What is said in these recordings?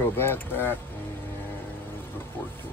Show that, that, and report to it.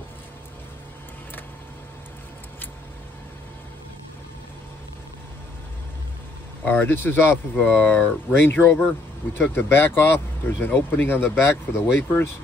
All right, this is off of our Range Rover. We took the back off. There's an opening on the back for the wafers.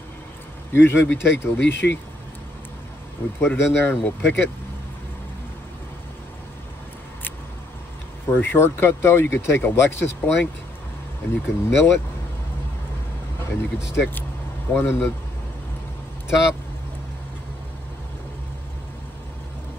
Usually we take the Lishi, we put it in there and we'll pick it. For a shortcut though, you could take a Lexus blank and you can mill it and you could stick one in the top,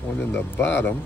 one in the bottom.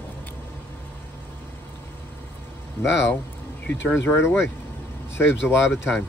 Now, she turns right away. Saves a lot of time.